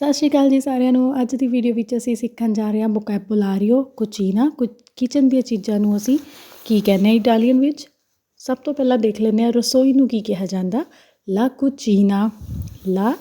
ਸਤਿ ਸ਼੍ਰੀ ਅਕਾਲ ਜੀ ਸਾਰਿਆਂ ਨੂੰ। ਅੱਜ ਦੀ ਵੀਡੀਓ ਵਿੱਚ ਅਸੀਂ ਸਿੱਖਣ ਜਾ ਰਹੇ ਹਾਂ ਵੋਕੈਬੁਲਾਰੀਓ ਕੁਚੀਨਾ ਕੁ ਕਿਚਨ ਦੀਆਂ ਚੀਜ਼ਾਂ ਨੂੰ ਅਸੀਂ ਕੀ ਕਹਿੰਦੇ ਹਾਂ ਇਟਾਲੀਅਨ ਵਿੱਚ। ਸਭ ਤੋਂ ਪਹਿਲਾਂ ਦੇਖ ਲੈਂਦੇ ਹਾਂ ਰਸੋਈ ਨੂੰ ਕੀ ਕਿਹਾ ਜਾਂਦਾ। ਲਾ ਕੁਚੀਨਾ ਲਾ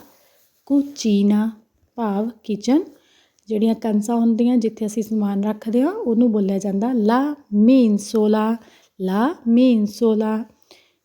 ਕੁਚੀਨਾ ਭਾਵ ਕਿਚਨ ਜਿਹੜੀਆਂ ਕੰਸਾਂ ਹੁੰਦੀਆਂ ਜਿੱਥੇ ਅਸੀਂ ਸਮਾਨ ਰੱਖਦੇ ਹਾਂ, ਉਹਨੂੰ ਬੋਲਿਆ ਜਾਂਦਾ ਲਾ ਮੇਨਸੋਲਾ ਲਾ ਮੇਨਸੋਲਾ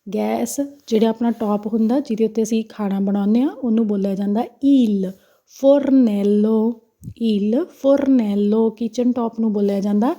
ਗੈਸ, ਜਿਹੜਾ ਆਪਣਾ ਟੌਪ ਹੁੰਦਾ, ਜਿਹਦੇ ਉੱਤੇ ਅਸੀਂ ਖਾਣਾ ਬਣਾਉਂਦੇ ਆ ਉਹਨੂੰ ਬੋਲਿਆ ਜਾਂਦਾ ਈਲ ਫੋਰਨੈਲੋ, ਈਲ, ਫੋਰਨੈਲੋ ਕਿਚਨ ਟੌਪ ਨੂੰ ਬੋਲਿਆ ਜਾਂਦਾ।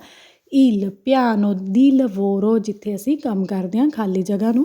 ਈਲ, ਪਿਆਨੋ ਦੀ ਲਵੋਰੋ ਜਿੱਥੇ ਅਸੀਂ ਕੰਮ ਕਰਦੇ ਹਾਂ ਖਾਲੀ ਜਗ੍ਹਾ ਨੂੰ।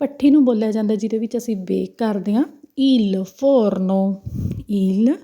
ਪੱਠੀ ਨੂੰ ਬੋਲਿਆ ਜਾਂਦਾ ਜਿਹਦੇ ਵਿੱਚ ਅਸੀਂ ਬੇਕ ਕਰਦੇ ਹਾਂ। ਈਲ, ਫੋਰਨੋ ਈਲ,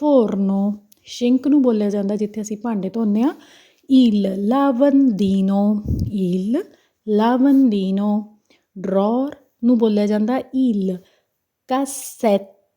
ਫੋਰਨੋ। ਸ਼ਿੰਕ ਨੂੰ ਬੋਲਿਆ ਜਾਂਦਾ ਜਿੱਥੇ ਅਸੀਂ ਭਾਂਡੇ ਧੋਂਦੇ ਹਾਂ। ਈਲ ਲਾਵੰਦੀਨੋ ਈਲ ਲਾਵੰਦੀਨੋ ਡਰਾਅਰ ਨੂੰ ਬੋਲਿਆ ਜਾਂਦਾ ਈਲ।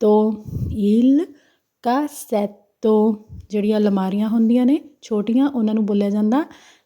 ਕਾਸੈਟੋ ਇਲ ਕਾਸੈਟੋ ਜਿਹੜੀਆਂ ਅਲਮਾਰੀਆਂ ਹੁੰਦੀਆਂ ਨੇ, ਛੋਟੀਆਂ, ਉਹਨਾਂ ਨੂੰ ਬੋਲਿਆ ਜਾਂਦਾ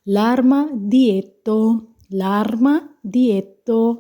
ਲਾਰਮਾ ਦੀਏਤੋ ਲਾਰਮਾ ਦੀਏਤੋ।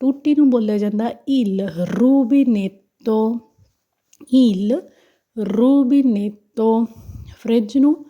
ਟੂਟੀ ਨੂੰ ਬੋਲਿਆ ਜਾਂਦਾ ਇਲ ਰੂਬੀਨੇਤੋ। ਈਲ, ਰੂਬੀਨੇਤੋ। ਫ੍ਰਿਜ ਨੂੰ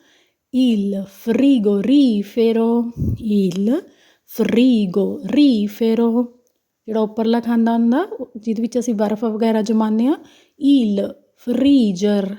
ਈਲ ਫਰੀਗੋਰੀਫੇਰੋ ਈਲ ਫਰੀਗੋਰੀਫੇਰੋ ਜਿਹੜਾ ਉੱਪਰਲਾ ਖਾਂਦਾ ਹੁੰਦਾ ਉਹ- ਜਿਹਦੇ ਵਿੱਚ ਅਸੀਂ ਬਰਫ਼ ਵਗੈਰਾ ਜਮਾਉਂਦੇ ਹਾਂ, ਈਲ, ਫਰੀਜਰ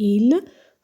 ਈਲ,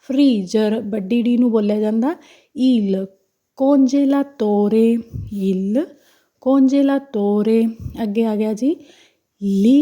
ਫਰੀਜਰ, ਵੱਡੀ ਡੀ ਨੂੰ ਬੋਲਿਆ ਜਾਂਦਾ, ਈਲ ਕੋਂਜੇਲਾਤੋਰੇ ਈਲ ਕੋਂਜੇਲਾਤੋਰੇ ਅੱਗੇ ਆ ਗਿਆ ਜੀ, ਲੀ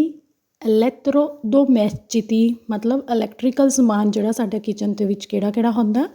ਇਲੈਕਟ੍ਰੋ ਡੋਮੈਸਟਿਟੀ ਮਤਲਬ ਇਲੈਕਟ੍ਰੀਕਲ ਸਮਾਨ ਜਿਹੜਾ ਸਾਡੇ ਕਿਚਨ ਦੇ ਵਿੱਚ ਕਿਹੜਾ ਕਿਹੜਾ ਹੁੰਦਾ,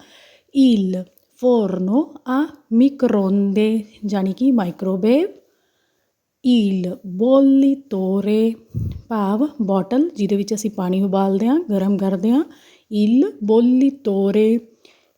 ਈਲ, ਫੋਰਨੋ ਆ ਮਿਕਰੋਂਦੇ ਜਾਨੀ ਕਿ ਮਾਈਕ੍ਰੋਵੇਵ ਈਲ ਬੋਲੀਟੋਰੇ ਭਾਵ ਬੋਟਲ ਜਿਹਦੇ ਵਿੱਚ ਅਸੀਂ ਪਾਣੀ ਉਬਾਲਦੇ ਹਾਂ, ਗਰਮ ਕਰਦੇ ਹਾਂ। ਈਲ ਬੋਲੀ ਤੋਰੇ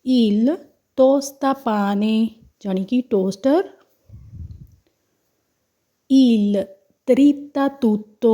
ਈਲ ਟੋਸਟਾ ਪਾਣੇ ਜਾਨੀ ਕਿ ਟੋਸਟਰ ਈਲ ਤਰੀਤਾ ਤੂਤੋ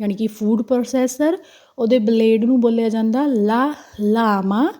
ਯਾਨੀ ਕਿ ਫੂਡ ਪ੍ਰੋਸੈਸਰ ਉਹਦੇ ਬਲੇਡ ਨੂੰ ਬੋਲਿਆ ਜਾਂਦਾ ਲਾ, ਲਾਮਾ।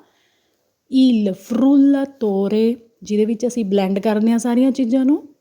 ਈਲ ਇਲ ਫਰੂਲਾਤੋਰੇ ਜਿਹਦੇ ਵਿੱਚ ਅਸੀਂ ਬਲੈਂਡ ਕਰਦੇ ਹਾਂ ਸਾਰੀਆਂ ਚੀਜ਼ਾਂ ਨੂੰ।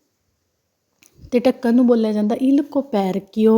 ਅਤੇ ਢੱਕਣ ਨੂੰ ਬੋਲਿਆ ਜਾਂਦਾ ਇਲ ਕੋਪੈਰਕਿਓ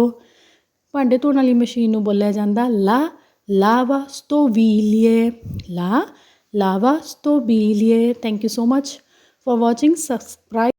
ਭਾਂਡੇ ਧੋਣ ਵਾਲੀ ਮਸ਼ੀਨ ਨੂੰ ਬੋਲਿਆ ਜਾਂਦਾ, ਲਾ, ਲਾਵਾ ਸਟੋਵੀਲੀਏ ਲਾ, ਲਾਵਾ ਸਟੋਵੀਲੀਏ thank you so much for watching subscribe